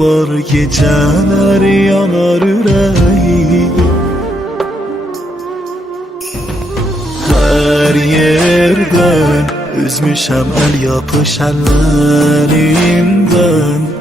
Var geceler yanar yüreğim Her yerden Üzmüşem el yapış ellerimden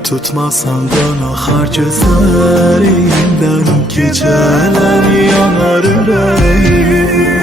Tutmasan kan akar gözlerimden Geceler yanar yüreğim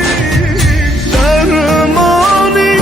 Dermani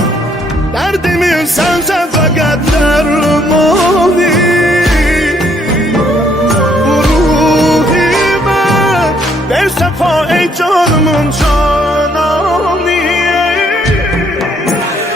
Derdimin sensen fakat dermani Sefa ey canımın cananı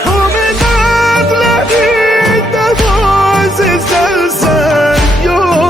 Hami dertleri devaz izlersen yoni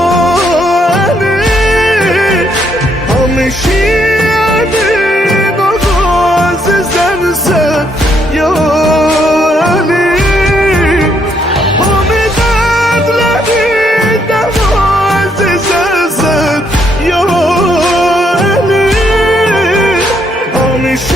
Hami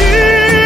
mim.